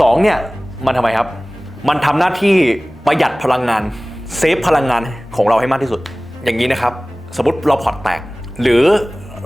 สองเนี่ยมันทำไมครับ มันทำหน้าที่ประหยัดพลังงานเซฟพลังงานของเราให้มากที่สุด อย่างนี้นะครับ สมมติเราพอร์ตแตก หรือ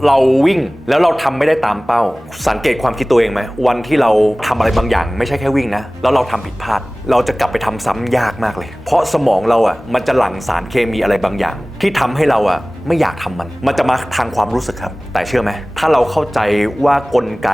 เราวิ่งแล้วเราทำไม่ได้ตามเป้า สังเกตความคิดตัวเองไหมวันที่เราทำอะไรบางอย่าง ไม่ใช่แค่วิ่งนะแล้วเราทำผิดพลาด เราจะกลับไปทำซ้ำยากมากเลย เพราะสมองเราอะมันจะหลั่งสารเคมีอะไรบางอย่าง ที่ทำให้เราอะไม่อยากทำมัน มันจะมาทางความรู้สึกครับ แต่เชื่อไหมถ้าเราเข้าใจว่ากลไก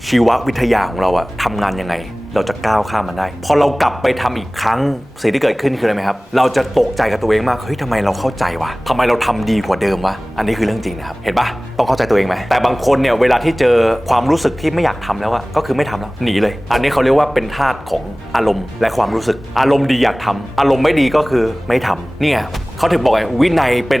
ชีววิทยาของเราอะทำงานยังไง เราจะก้าวข้ามมันได้ พอเรากลับไปทำอีกครั้งสิ่งที่เกิดขึ้นคืออะไรไหมครับ เราจะตกใจกับตัวเองมาก เฮ้ยทำไมเราเข้าใจวะทำไมเราทำดีกว่าเดิมวะ อันนี้คือเรื่องจริงนะครับ เห็นปะต้องเข้าใจตัวเองไหม แต่บางคนเนี่ยเวลาที่เจอความรู้สึกที่ไม่อยากทำแล้วอะก็คือไม่ทำแล้ว หนีเลย อันนี้เขาเรียกว่าเป็นธาตุของอารมณ์และความรู้สึก อารมณ์ดีอยากทำอารมณ์ไม่ดีก็คือไม่ทำเนี่ไงเขาถึงบอกไงวินัยเป็น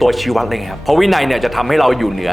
ตัวชี้วัดเลยครับเพราะวินัยเนี่ยจะทำให้เราอยู่เหนือ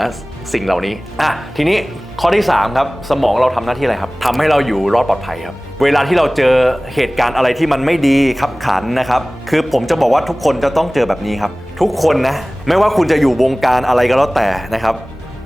สิ่งเหล่านี้อะทีนี้ข้อที่ 3 ครับ สมองเราทำหน้าที่อะไรครับทำให้เราอยู่รอดปลอดภัยครับ เวลาที่เราเจอเหตุการณ์อะไรที่มันไม่ดีขับขันนะครับ คือผมจะบอกว่าทุกคนจะต้องเจอแบบนี้ครับ ทุกคนนะ ไม่ว่าคุณจะอยู่วงการอะไรก็แล้วแต่นะครับ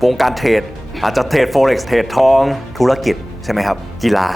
วงการเทรดอาจจะเทรด forex เทรดทอง ธุรกิจใช่ไหมครับ กีฬา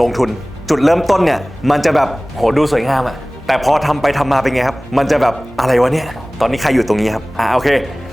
ลงทุน จุดเริ่มต้นเนี่ย มันจะแบบโหดูสวยงามอะ แต่พอทำไปทำมาเป็นไงครับ มันจะแบบอะไรวะเนี่ย ตอนนี้ใครอยู่ตรงนี้ครับ อ่าโอเค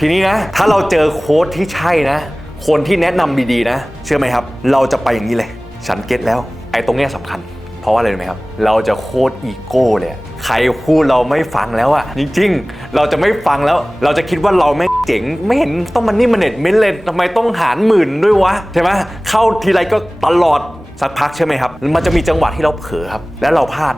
ทีนี้นะ ถ้าเราเจอโค้ดที่ใช่นะ คนที่แนะนำดีๆนะ เชื่อไหมครับ เราจะไปอย่างนี้เลย ฉันเก็ตแล้ว ไอ้ตรงเนี้ยสำคัญ เพราะว่าอะไรรู้ไหมครับ เราจะโคตรอีโก้เลย ใครพูดเราไม่ฟังแล้วอะจริงๆ เราจะไม่ฟังแล้ว เราจะคิดว่าเราไม่เจ๋ง ไม่เห็นต้องมันนี่มันเน็ตเมนเลยทำไมต้องหารหมื่นด้วยวะ ใช่ไหมเข้าทีไรก็ตลอด สักพักใช่ไหมครับ มันจะมีจังหวะที่เราเผลอครับ แล้วเราพลาด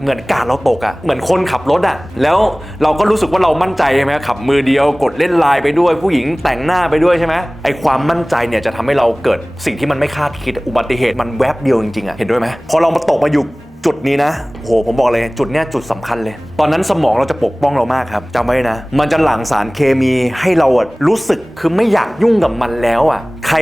เหมือนการเราตกอะ่ะเหมือนคนขับรถอะ่ะแล้วเราก็รู้สึกว่าเรามั่นใจใช่ไหมขับมือเดียวกดเล่นไลน์ไปด้วยผู้หญิงแต่งหน้าไปด้วยใช่ไหมไอความมั่นใจเนี่ยจะทำให้เราเกิดสิ่งที่มันไม่คาดคิดอุบัติเหตุมันแวบเดียวจริงๆอะ่ะเห็นด้วยไหมพอเรามาตกมาอยู่จุดนี้นะโหผมบอกเลยจุดเนี้ยจุดสำคัญเลย ตอนนั้นสมองเราจะปกป้องเรามากครับจำไว้นะ มันจะหลั่งสารเคมีให้เรารู้สึกคือไม่อยากยุ่งกับมันแล้วอะ ร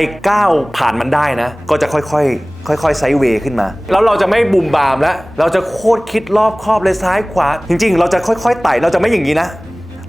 ก้าวผ่านมันได้นะ ก็จะค่อยๆ ค่อยๆไซด์เวย์ขึ้นมา แล้วเราจะไม่บุมบามแล้ว เราจะโคตรคิดรอบครอบเลยซ้ายขวา จริง ๆ เราจะค่อยๆไต่เราจะไม่อย่างนี้นะ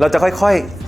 เราจะค่อยๆ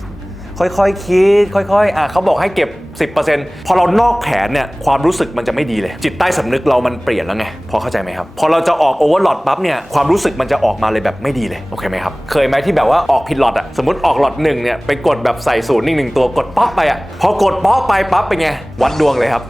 ค่อยๆคิด ค่อยๆอะเขาบอกให้เก็บ 10%พอเรานอกแผนเนี่ยความรู้สึกมันจะไม่ดีเลย จิตใต้สำนึกเรามันเปลี่ยนแล้วไงพอเข้าใจไหมครับ พอเราจะออกโอเวอร์หลอดปั๊บเนี่ยความรู้สึกมันจะออกมาเลยแบบไม่ดีเลยโอเคไหมครับเคยไหมที่แบบว่าออกผิดหลอตอะสมมติออกหลอตหนึ่งเนี่ยไปกดแบบใส่ศูนย์นิ่งหนึ่งตัวกดป๊อกไปอะพอกดป๊อกไปปั๊บเป็นไงวัดดวงเลยครับ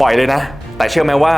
ปล่อยเลยนะ แต่เชื่อไหมว่า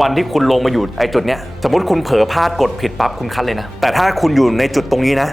วันที่คุณลงมาอยู่ไอ้จุดเนี้ยสมมติคุณเผลอพลาดกดผิดปั๊บคุณคัดเลยนะ แต่ถ้าคุณอยู่ในจุดตรงนี้นะ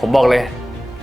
ผมบอกเลย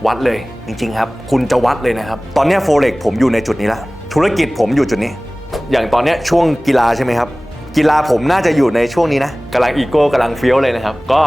วัดเลยจริง ๆ ครับ คุณจะวัดเลยนะครับ ตอนเนี้โฟเร็กผมอยู่ในจุดนี้ละธุรกิจผมอยู่จุดนี้ อย่างตอนเนี้ยช่วงกีฬาใช่ไหมครับ กีฬาผมน่าจะอยู่ในช่วงนี้นะกำลังอีโก้กำลังเฟี้ยวเลยนะครับ ก็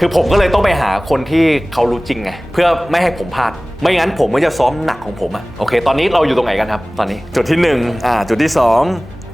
คือผมก็เลยต้องไปหาคนที่เขารู้จริงไงเพื่อไม่ให้ผมพลาด ไม่งั้นผมก็จะซ้อมหนักของผมอะโอเค ตอนนี้เราอยู่ตรงไหนกันครับ ตอนนี้จุดที่หนึ่งอ่าจุดที่สอง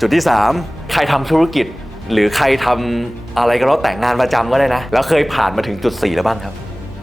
จุดที่สามใครทำธุรกิจ หรือใครทำอะไรก็แล้วแต่งานประจำก็ได้นะ แล้วเคยผ่านมาถึงจุดสี่แล้วบ้างครับ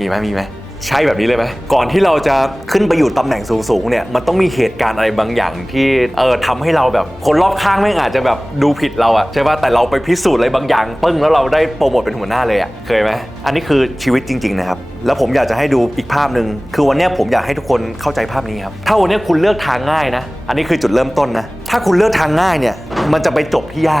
มีไหมมีไหม ใช่แบบนี้เลยไหมก่อนที่เราจะขึ้นไปอยู่ตำแหน่งสูงๆเนี่ยมันต้องมีเหตุการณ์อะไรบางอย่างที่เออทำให้เราแบบคนรอบข้างไม่อาจจะแบบดูผิดเราอะใช่ป่ะแต่เราไปพิสูจน์อะไรบางอย่างปึ้งแล้วเราได้โปรโมทเป็นหัวหน้าเลยอะเคยไหมอันนี้คือชีวิตจริง ๆ นะครับ แล้วผมอยากจะให้ดูอีกภาพหนึ่งคือวันนี้ผมอยากให้ทุกคนเข้าใจภาพนี้ครับถ้าวันนี้คุณเลือกทางง่ายนะ อันนี้คือจุดเริ่มต้นนะถ้าคุณเลือกทางง่ายเนี่ยมันจะไปจบที่ยา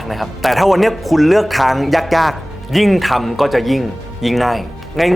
กนะครับ แต่ถ้าวันนี้คุณเลือกทางยากๆ ยิ่งทำก็จะยิ่งยิ่งง่าย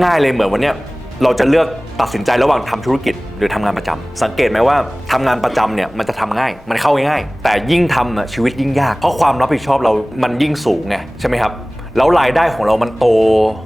ง่าย ๆ เลยเหมือนวันเนี้ย เราจะเลือกตัดสินใจระหว่างทำธุรกิจหรือทำงานประจำสังเกตไหมว่าทำงานประจำเนี่ยมันจะทำง่าย มันเข้าง่าย แต่ยิ่งทำชีวิตยิ่งยาก เพราะความรับผิดชอบเรามันยิ่งสูงไงใช่ไหมครับ แล้วรายได้ของเรามันโต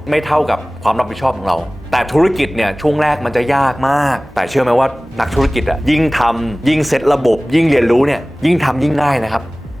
ไม่เท่ากับความรับผิดชอบของเรา แต่ธุรกิจเนี่ยช่วงแรกมันจะยากมาก แต่เชื่อไหมว่านักธุรกิจอะยิ่งทำยิ่งเซตระบบ ยิ่งเรียนรู้เนี่ยยิ่งทำยิ่งง่ายนะครับ